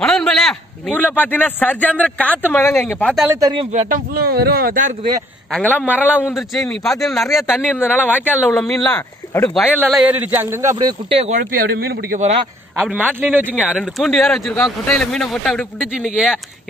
வணக்கம் பாலே ஊர்ல பாத்தீங்கன்னா சர்ஜாந்திர காத்து மழைங்க. இங்க பார்த்தாலே தெரியும். வெட்டம் ஃபுல்லும் வெறும் இதா இருக்குது. அங்கெல்லாம் மரம்லாம் ஊந்துருச்சு. நீ பாத்தீங்கன்னா நிறைய தண்ணி இருந்ததுனால வாய்க்கால்ல உள்ள மீன்லாம் அப்படியே வயல்ல எல்லாம் ஏறிடுச்சு. அங்கங்க அப்படியே குட்டையை குழப்பி அப்படியே மீன் பிடிக்க போறோம் அப்படி மாட்டிலின்னு வச்சுங்க ரெண்டு தூண்டி வேற வச்சிருக்கோம் குட்டையில மீனை போட்டு அப்படியே பிடிச்சி இன்னைக்கு.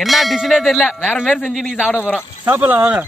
என்ன டிஷ்னே தெரியல. வேற மாதிரி செஞ்சு இன்னைக்கு சாப்பிட போறோம். சாப்பிடலாம் வாங்க.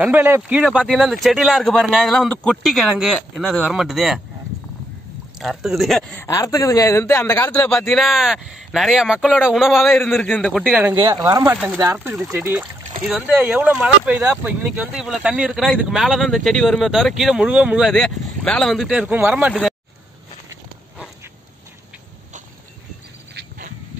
நண்பர்களே கீழே பார்த்தீங்கன்னா இந்த செடிலாம் இருக்கு பாருங்க. இதெல்லாம் வந்து கொட்டி கிழங்கு. என்ன அது வரமாட்டுது? அறுத்துக்குது. அறுத்துக்குதுங்க. இது வந்து அந்த காலத்தில் பார்த்தீங்கன்னா நிறைய மக்களோட உணவாகவே இருந்திருக்கு இந்த கொட்டி கிழங்கு. வரமாட்டேங்குது அறுத்துக்குது செடி. இது வந்து எவ்வளோ மழை பெய்யுதா இப்போ இன்னைக்கு வந்து இவ்வளோ தண்ணி இருக்குன்னா இதுக்கு மேலே தான் இந்த செடி வருமே தவிர கீழே முழுவே முழுவாது மேலே வந்துகிட்டே இருக்கும். வரமாட்டுது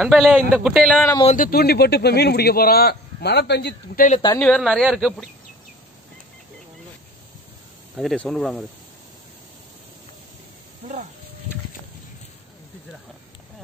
நண்பர்களே இந்த குட்டையில தான் நம்ம வந்து தூண்டி போட்டு இப்ப மீன் பிடிக்க போறோம். மழை பெஞ்சு குட்டையில தண்ணி வேற நிறைய இருக்கு. பிடி. அதிலே சவுண்டு விடாம இரு.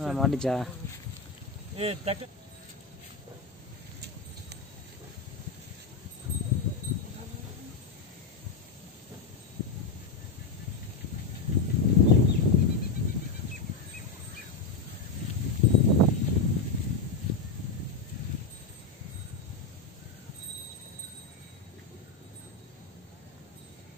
ஆ, மாட்டிச்சா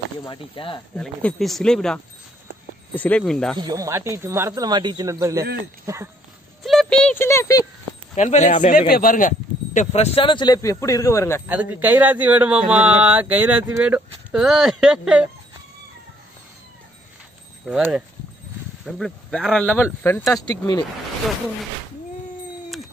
ஐயோ மாட்டிச்சா? சிலேபிடா. சிலேபி மீன்டா. ஐயோ மாட்டிச்சு மரத்துல மாட்டிச்சு நண்பர்களே. சிலேபி சிலேபி. நண்பர்களே சிலேபியை பாருங்க. ஃப்ரெஷ்ஷான சிலேபி எப்படி இருக்கு பாருங்க. அதுக்கு கைராசி வேணுமாமா கைராசி வேணும். பாருங்க. வேற லெவல் ஃபென்டாஸ்டிக் மீன்.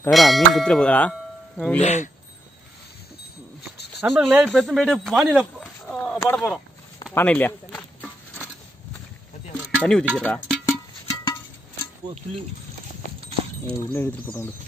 கதரா மீன் குத்துற போதா நண்பர்களே இப்போ எத்தனை போயிட்டு வானிலை பாட போகிறோம் பானை இல்லையா தண்ணி ஊற்றிக்கிறா உள்ள எடுத்துட்டு போட்டோம்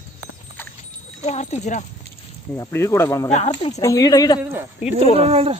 ஏய் அப்படி இருக்கக்கூடாது பாருங்க அறுத்துக்கிச்சிரா ஈடா ஈடா இடுத்து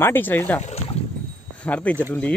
மாட்டிச்சுடா ஈடா அறுத்து வச்ச துண்டு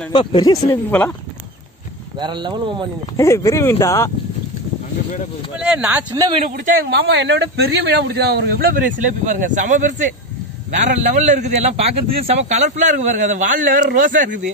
இப்ப பெரிய மீன்டா நான் சின்ன மீன் பிடிச்சா எங்க மாமா என்னை விட பெரிய மீனா பிடிச்சாங்க பாருங்க. எவ்வளவு பெரிய சிலேபி பாருங்க. செம பெருசு. வேற லெவல்ல இருக்குது. எல்லாம் பாக்குறதுக்கு செம கலர்ஃபுல்லா இருக்கு பாருங்க. அந்த வால்ல வேற ரோஸா இருக்குது.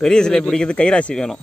பெரிய சிலேபி பிடிக்கிறது கைராசி வேணும்.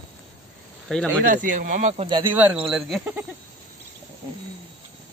கைராசி எங்க மாமா கொஞ்சம் அதிகமா இருக்கு போல இருக்கு.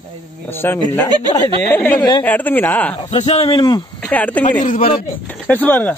அடுத்த மீனா? ஃப்ரெஷ்ஷான மீன். அடுத்த மீன். இருக்குது பாரு. எடுத்து பாருங்க.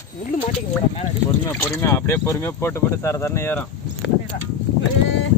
பொறுமையா பொறுமையா அப்படியே பொறுமையா போட்டு போட்டு சார தண்ணி ஏறும்.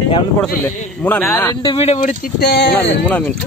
ஏன் வந்து போட சொல்லு. மூணா மீனா? நான் ரெண்டு மீனை பிடிச்சிட்டேன் மூணா மீன்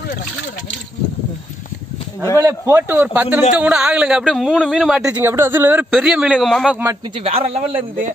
போட்டு ஒரு பத்து நிமிஷம் கூட ஆகலைங்க. அப்படியே மூணு மீன் மாட்டுச்சுங்க அப்படியே அதுல வேற பெரிய மீன் எங்க மாமாவுக்கு மாட்டுச்சு வேற லெவல்ல இருக்குது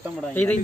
இது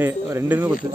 ஏய், ஒரு ரெண்டு இதுமே கொடுத்து.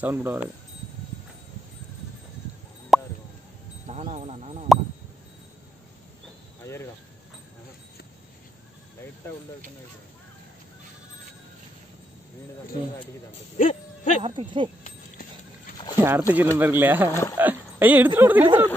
சவுண்ட் கூட வராது. நானா அவனா. அடுத்த சின்ன பேர் இல்லையா ஐயோ எடுத்துட்டு ஓடுது எடுத்துட்டு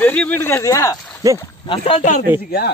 பெரிய மீன் காசியா அசால்ட்டா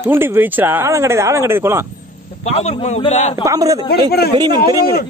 தூண்டி போயிடுச்சுடா. ஆழம் கிடையாது ஆழம் கிடையாது குளம். பாம்பு இருக்குமா உள்ள? பாம்பு இருக்காது. ஏய், பெரிய மீன் பெரிய மீன்.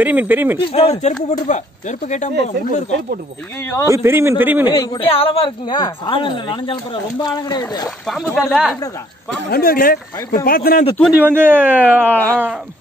பெரிய மீன் பெரிய மீன். செருப்பு போட்டுருப்பா. செருப்பு கேட்டா செருப்பு போட்டுருப்போம் ஐயோ ஓய் பெரிய மீன் பெரிய மீன். இங்கே ஆழமா இருக்குங்க? ஆழம் நனைஞ்சாலும் பரவாயில்ல. ரொம்ப ஆழம் கிடையாது. பாம்பு கால நண்பர்களே இப்போ பார்த்தனா இந்த தூண்டி வந்து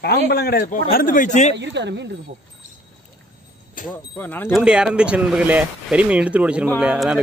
பாம்பெல்லாம் கிடையாது. நடந்து போயிடுச்சு. தூண்டி இறந்துச்சு நண்பர்களே. பெரிய மீன் எடுத்துட்டு ஓடிச்சு நண்பர்களே. அதான்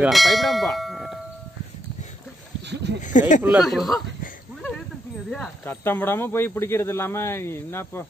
சத்தம் போடாம போய் பிடிக்கிறது இல்லாம என்னப்போ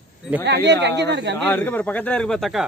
அங்கே இருக்கு அங்கே தான் இருக்கு ஆ, இருக்கு பாரு பக்கத்துல இருக்கு பாரு தக்கா.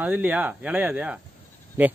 அது இல்லையா? இலையாதயா லே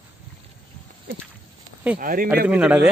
அடுத்த மீன் நடாது.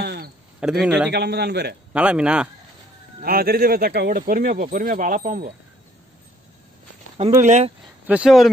அடுத்த மீன் நடா. கிளம்புதான் பாரு. நல்லா மீனா? ஆ தெரிஞ்சு பாரு தக்கா. ஓட பொறுமையா போ பொறுமையா போ அளப்பாம் போ. நண்பர்களே ஃப்ரெஷ்ஷாக ஒரு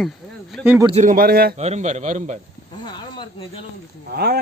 மீன் பிடிச்சிருக்கோம் பாருங்க. வரும் பாரு வரும் பாரு. ஆழமா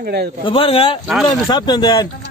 கிடையாது இங்க பாருங்க சாப்பிட்ட இந்த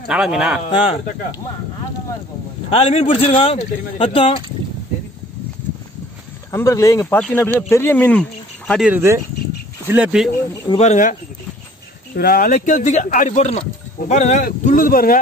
நாலா மீனா? நாலு மீன் பிடிச்சிருக்கோம். மொத்தம். நண்பர்களே இங்கே பார்த்தீங்கன்னா அப்படின்னா பெரிய மீன் ஆடி இருக்குது. ஜிலேபி. இங்கே பாருங்க. இவரை அழைக்கிறதுக்கு ஆடி போட்டுருந்தோம் பாருங்கள் பாருங்க. துள்ளுது பாருங்க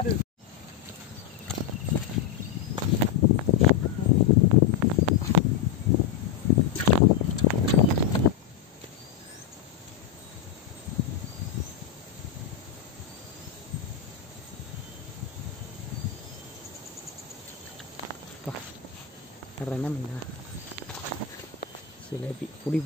அப்புறம் என்ன மீனா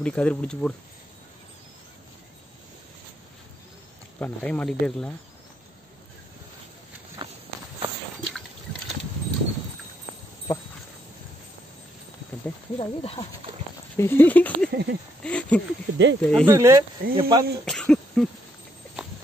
சிலேபி புடி புடி கதிர் பிடிச்சி போடு. இப்போ நிறைய மாட்டிகிட்டே இருக்குல்ல?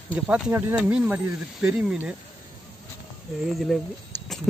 இங்கே பார்த்தீங்க அப்படின்னா மீன் மாட்டி இருக்குது பெரிய மீன். ஜிலேபி.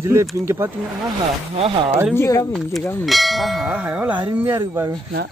ஜிலேபி இங்கே பார்த்தீங்கன்னா ஆஹா ஆஹா அருமையாக காமி இங்கே காமி ஆஹா ஆஹா எவ்வளோ அருமையாக இருக்கு பாருங்க. நான்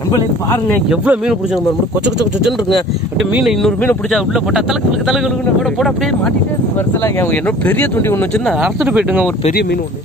நண்பர்களே பாருங்க எவ்வளவு மீன் பிடிச்சா பாருங்க. கொச்ச கொச்ச கொச்சன்னு இருக்குங்க. அப்படியே மீனை இன்னொரு மீனை பிடிச்சா உள்ள போட்டா தலைக்கு தலைகளுக்கு போட போட அப்படியே மாட்டிட்டே இருக்கு வருஷல என்னோட பெரிய துண்டி ஒன்று வச்சிருந்தா அறுத்துட்டு போயிட்டுங்க ஒரு பெரிய மீன் ஒன்று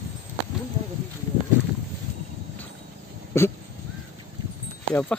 எப்பா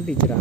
மாட்டிச்சுடா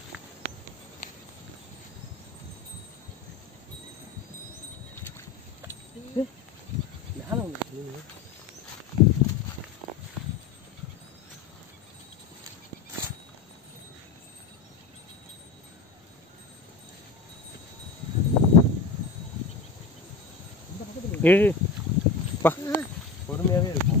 பொறுமையாவே இருக்கும்.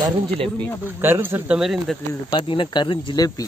கருஞ்சிலேபி கரு சிறுத்த மாதிரி இந்த இது பாத்தீங்கன்னா கருஞ்சிலேபி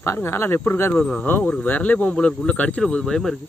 பாருங்க ஆளார் எப்படி இருக்காரு பாருங்க. ஆ, ஒரு விரலே போகும் போல இருக்கு. உள்ள கடிச்சிட போகுது பயமா இருக்கு.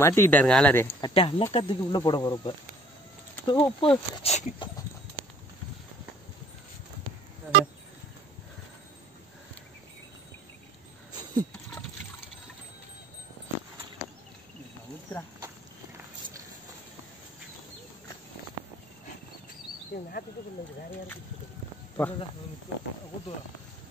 மாட்டிக்கிட்டாருங்க ஆளாரே அட்டே அன்னக்கத்துக்கு உள்ள போட போறப்ப.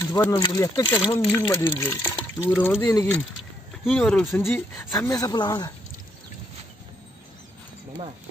இது பாரு நம்ம எக்கச்சக்கமாக மீன் மாட்டி இருக்கு. இவரை வந்து இன்னைக்கு மீன் வறுவல் செஞ்சு செம்மையாக சாப்பிடலாம் வாங்க.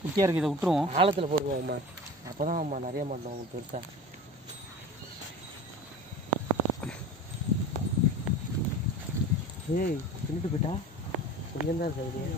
குட்டியாக இருக்குது இதை விட்டுருவோம். ஆழத்துல போடுங்க அம்மா அப்பதான் அம்மா நிறைய மாட்டோம் உங்களுக்கு ஏய் தின்னுட்டு போயிட்டா? கொஞ்சம் தான் இருக்கு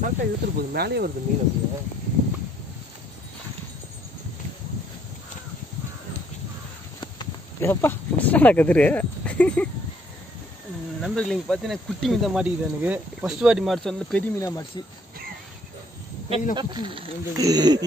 சாப்பிட்டா இழுத்துட்டு போகுது. மேலேயே வருது மீன் அப்படியே. எப்பா முடிச்சிட்டாடா கதிரு? நண்பர்கள் இங்கே பார்த்தீங்கன்னா குட்டி மீன் தான் மாட்டிக்குது எனக்கு. ஃபர்ஸ்ட் வாட்டி மாடிச்சு வந்து பெரிய மீனாக மாடிச்சு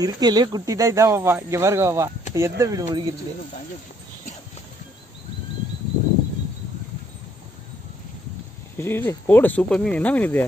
இருக்கையிலே குட்டி தான் இதான் பாப்பா. இங்க பாருங்க பாப்பா. எந்த மீன் முழுகிருச்சு இரு இரு போடு சூப்பர் மீன். என்ன மீன் இது?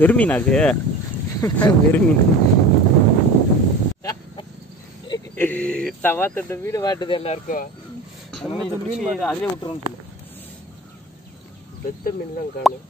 வெறுமீனா அது வெறுமீன் சவாத்தட்டு மீன். மாட்டுது எல்லாருக்கும். மீன் அதிலே விட்டுருவோம்னு சொல்லு. பெத்த மீன்லாம் காணும்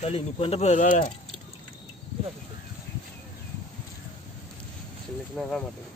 தள்ளி நீ பண்ணுறப்ப வேலை சின்ன சின்னதான் மாட்டுது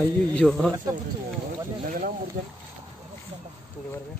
ஐயோ சின்னதெல்லாம் முடிஞ்சோம் இங்க பாருங்க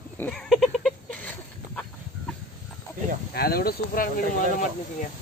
அதை விட சூப்பரான மீன்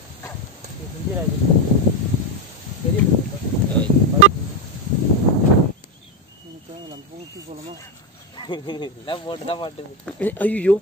முதல்ல மாட்டுனுச்சுங்க எல்லாம் போட்டு தான் மாட்டுது ஐயோ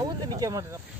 அவுந்து மாட்டேன்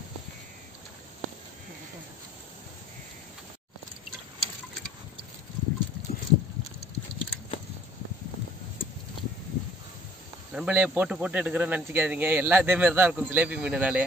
நண்பர்களே போட்டு போட்டு எடுக்கிறேன்னு நினச்சிக்காதீங்க. எல்லா இதே மாதிரி தான் இருக்கும் சிலேபி மீனுனாலே.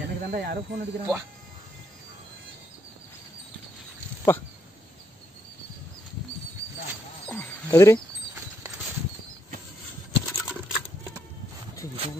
எனக்கு தாண்டா யாரோ ஃபோன்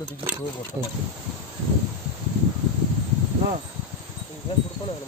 அடிக்கிறாங்க பா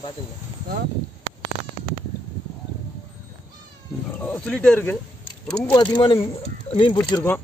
கதிரி சொல்லிட்டே இருக்கு. ரொம்ப அதிகமான மீன் பிடிச்சிருக்கோம்.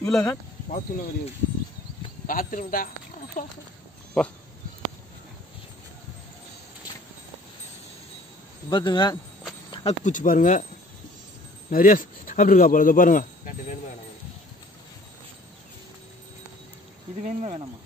இவ்வளோங்க பார்த்து கிடையாது பார்த்துருந்தா பா பார்த்துங்க ஆக்கு பூச்சி பாருங்க. நிறைய சாப்பிட்ருக்கா போல இதை பாருங்க காட்டு வேணுமா வேணாமா இது வேணுமா வேணாமா?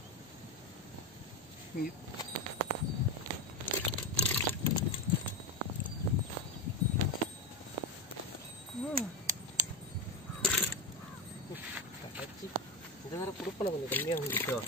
இந்த தடவை கொடுப்பன கொஞ்சம் கம்மியாக வந்துச்சோ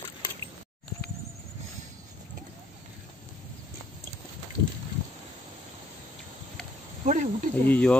ஐயோ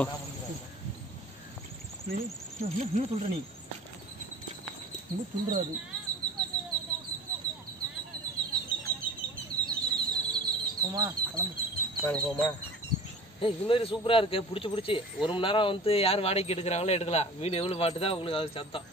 என்ன சொல்ற நீ என்ன சொல்றாரு போமா கிளம்பு. வாங்க போமா. ஏய் இது மாதிரி சூப்பராக இருக்கு. பிடிச்சி பிடிச்சி. ஒரு மணி நேரம் வந்து யார் வாடகைக்கு எடுக்கிறாங்களோ எடுக்கலாம். மீன் எவ்வளோ மாட்டுதான் உங்களுக்கு அது சத்தம்.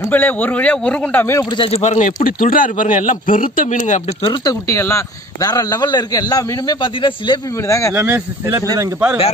நண்பர்களே ஒரு வழியா ஒரு குண்டா மீன் பிடிச்சாச்சு பாருங்க. எப்படி துள்றாரு பாருங்க. எல்லாம் பெருத்த மீனுங்க. அப்படி பெருத்த குட்டிங்க எல்லாம் வேற லெவல்ல இருக்கு எல்லா மீனுமே பாத்தீங்கன்னா சிலேபி மீன் தாங்க. எல்லாமே சில பேர் இங்க பாருங்க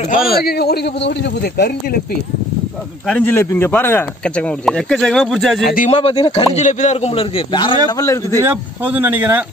ஓடிட்டு போகுது ஓடிட்டு போகுது. கருஞ்சிலேப்பி கரிஞ்சிலேப்பி இங்க பாருங்க. எக்கச்சக்கமா பிடிச்சது எக்கச்சக்கமா பிடிச்சாச்சு. அதிகமா பாத்தீங்கன்னா கருஞ்சிலேப்பி தான் இருக்கும் போல இருக்கு. வேற லெவல்ல இருக்குது. இதுவே போதும்னு நினைக்கிறேன்.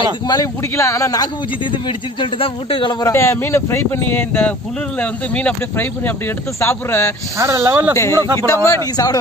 இதுக்கு மேலே பிடிக்கலாம் ஆனா நாக்கு பூச்சி தீர்த்து போயிடுச்சுன்னு சொல்லிட்டு தான் வீட்டுக்கு கிளம்புறோம். இந்த மீனை ஃப்ரை பண்ணி இந்த குளிர்ல வந்து மீன் அப்படியே ஃப்ரை பண்ணி அப்படி எடுத்து சாப்பிடுற வேற லெவல்ல சாப்பிடலாம். நீங்க சாப்பிட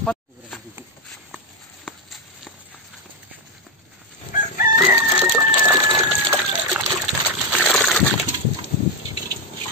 பத்து-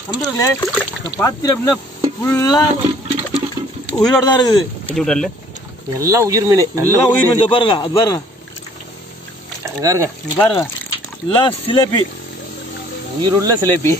நண்பர்களே இந்த பாத்திரம் அப்படின்னா ஃபுல்லா உயிரோட தான் இருக்குது. எல்லாம் உயிர் மீன். எல்லாம் உயிர் மீன். இதோ பாருங்க அது பாருங்க. அங்க பாருங்க இங்க பாருங்க. எல்லாம் சிலேபி உயிருள்ள சிலேபி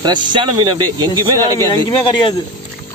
ஃப்ரெஷ்ஷான மீன் அப்படியே. எங்கேயுமே கிடைக்காது. எங்கேயுமே கிடையாது.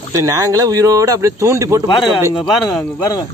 அப்படி நாங்களே உயிரோட அப்படியே தூண்டி போட்டு பாருங்க பாருங்க இங்க பாருங்க. பாருங்க.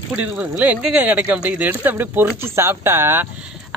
இப்படி இருக்கு பாருங்களேன் எங்கெங்க கிடைக்கும் அப்படியே? இதை எடுத்து அப்படியே பொரிச்சு சாப்பிட்டா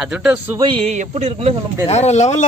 அதோட சுவை எப்படி இருக்குன்னு சொல்ல முடியாது. வேற லெவல்ல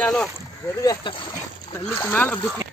நான் நினைஞ்சாலும் எதுங்க தண்ணிக்கு மேல அப்படி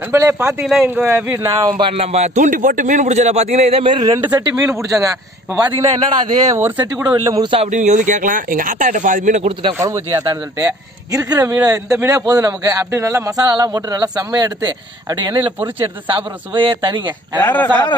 நண்பர்களே பார்த்தீங்கன்னா எங்கள் வீ நான் நம்ம நம்ம தூண்டி போட்டு மீன் பிடிச்சத பார்த்தீங்கன்னா இதே மாதிரி ரெண்டு சட்டி மீன் பிடிச்சாங்க. இப்போ பார்த்தீங்கன்னா என்னடா அது? ஒரு சட்டி கூட இல்லை முழுசா அப்படின்னு வந்து கேட்கலாம். எங்கள் ஆத்தாட்ட பாதி மீனை கொடுத்துட்டேன் குழம்பு வச்சு ஆத்தான்னு சொல்லிட்டு. இருக்கிற மீனை இந்த மீனே போதும் நமக்கு அப்படி நல்லா மசாலாலாம் போட்டு நல்லா செம்மையா எடுத்து அப்படி எண்ணெயில் பொரிச்சு எடுத்து சாப்பிட்ற சுவையே தனிங்க.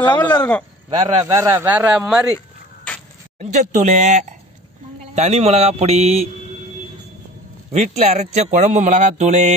லெவல்ல இருக்கும். வேற வேற வேற மாதிரி. மஞ்சத்தூள் தனி மிளகா பொடி வீட்டில் அரைச்ச குழம்பு மிளகாத்தூளை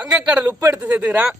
வங்கக்கடல் உப்பு எடுத்து சேர்த்துக்கிறேன்.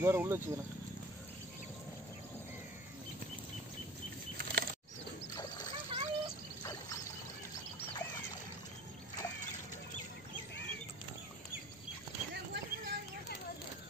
வேற உள்ள வச்சுக்கிறேன்.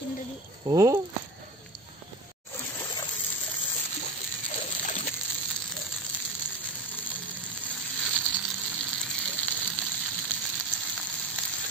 இருக்கின்றது ம்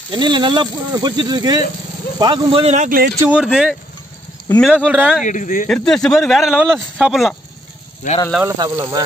எண்ணெயில் நல்லா பொ- பொரிச்சிட்டு இருக்கு. பார்க்கும்போது நாக்கில் எச்சி ஊறுது. உண்மையில சொல்றேன் எடுக்குது. எடுத்து வச்ச பாரு வேற லெவல்ல சாப்பிடலாம். வேற லெவல்ல சாப்பிடலாமா?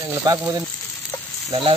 எங்களை பார்க்கும்போது நல்லா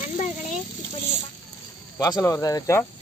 நண்பர்களே இப்படி வாசனை வருதா ஏதாச்சும்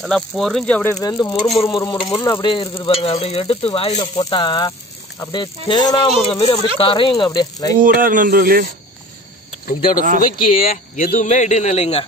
நல்லா பொரிஞ்சு அப்படியே வெந்து முறு முறு முறு முறு முறுன்னு அப்படியே இருக்குது பாருங்க. அப்படியே எடுத்து வாயில போட்டா அப்படியே தேனா முருங்க மாரி அப்படியே கரையுங்க அப்படியே. இருக்கு நண்பர்களே. இதோட சுவைக்கு எதுவுமே இடுன்னு இல்லைங்க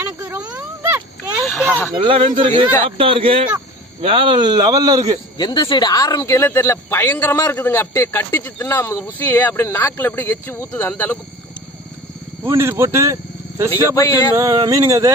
எனக்கு ரொம்ப நல்லா வெந்திருக்கு. சாப்பிட்டா இருக்கு. வேற லெவல்ல இருக்கு. எந்த சைடு ஆரம்பிக்கிறதுல தெரியல. பயங்கரமா இருக்குதுங்க. அப்படியே கட்டிச்சு தின்னா ருசியே அப்படியே நாக்குல அப்படியே எச்சி ஊத்துது. அந்த அளவுக்கு பூண்டிது போட்டு மீனுங்க அது.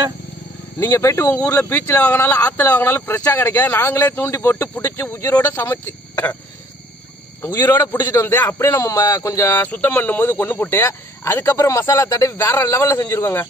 நீங்க போயிட்டு உங்க ஊர்ல பீச்ல வாங்கினாலும் ஆத்துல வாங்கினாலும் ஃப்ரெஷ்ஷா கிடைக்காது. நாங்களே தூண்டி போட்டு பிடிச்சி உயிரோட சமைச்சு உயிரோட பிடிச்சிட்டு வந்து அப்படியே நம்ம கொஞ்சம் சுத்தம் பண்ணும்போது கொண்டு போட்டு அதுக்கப்புறம் மசாலா தடவி வேற லெவல்ல செஞ்சிருக்கோங்க.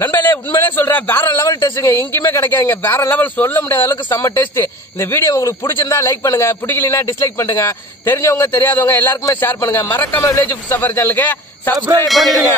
நண்பர்களே உண்மையிலே சொல்றேன் வேற லெவல் டேஸ்ட்டுங்க எங்கேயுமே கிடைக்காதுங்க. வேற லெவல் சொல்ல முடியாத அளவுக்கு செம்ம டேஸ்ட் இந்த வீடியோ உங்களுக்கு பிடிச்சிருந்தா லைக் பண்ணுங்க பிடிக்கலனா டிஸ்லைக் பண்ணுங்க. தெரிஞ்சவங்க தெரியாதவங்க எல்லாருக்குமே ஷேர் பண்ணுங்க. மறக்காம வில்லேஜ் சஃபர் சேனலுக்கு சப்ஸ்கிரைப் பண்ணிடுங்க.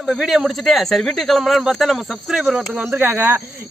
நம்ம வீடியோ முடிச்சுட்டு சரி வீட்டுக்கு கிளம்பலாம்னு பார்த்தா நம்ம சப்ஸ்கிரைபர் ஒருத்தவங்க வந்திருக்காங்க.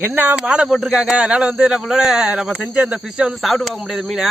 என்ன மாலை போட்டிருக்காங்க? அதனால வந்து நம்மளோட நம்ம செஞ்ச இந்த ஃபிஷ்ஷை வந்து சாப்பிட்டு பார்க்க முடியாது மீனை.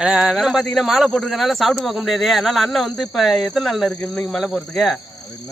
அதனால பாத்தீங்கன்னா மாலை போட்டிருக்கனால சாப்பிட்டு பார்க்க முடியாது. அதனால அண்ணன் வந்து இப்ப எத்தனை நாள் இருக்கு இன்னைக்கு மலை போறதுக்கு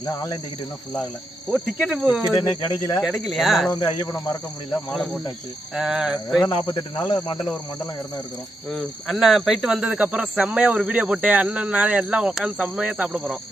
இன்னும் ஆன்லைன் டிக்கெட் இன்னும் ஃபுல் ஆகல. ஓ டிக்கெட் டிக்கெட் கிடைக்கல. கிடைக்கலையா? வந்து ஐயப்பனை மறக்க முடியல. மாலை போட்டாச்சு. நாற்பத்தெட்டு நாள் மண்டலம் ஒரு மண்டலம் விரதம் இருக்கிறோம். அண்ணன் போயிட்டு வந்ததுக்கு அப்புறம் செம்மையா ஒரு வீடியோ போட்டு அண்ணன் நானே எல்லாம் உட்காந்து செம்மையா சாப்பிட போறோம்.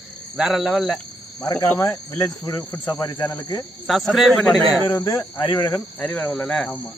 வேற லெவல்ல மறக்காம வில்லேஜ் ஃபுட் ஃபுட் சஃபாரி சேனலுக்கு சப்ஸ்கிரைப் பண்ணிடுங்க. பேர் வந்து அறிவழகன். அறிவாங்க தானே? ஆமா.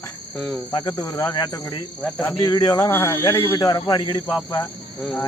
பக்கத்து ஊர் தான் வேட்டங்குடி. தம்பி வீடியோலாம் நான் வேலைக்கு போயிட்டு வரப்போ அடிக்கடி பார்ப்பேன்.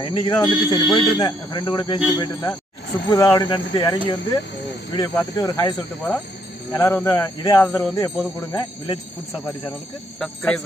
இன்னைக்கு தான் வந்துட்டு சரி போயிட்டு இருந்தேன். ஃப்ரெண்டு கூட பேசிட்டு போயிட்டு இருந்தேன். சுப்பு தான் அப்படின்னு நினைச்சிட்டு இறங்கி வந்து வீடியோ பார்த்துட்டு ஒரு ஹாய் சொல்லிட்டு போறோம். எல்லாரும் வந்து இதே ஆதரவு வந்து எப்போதும் கொடுங்க. வில்லேஜ் ஃபுட் சஃபாரி சேனலுக்கு சப்ஸ்கிரைப்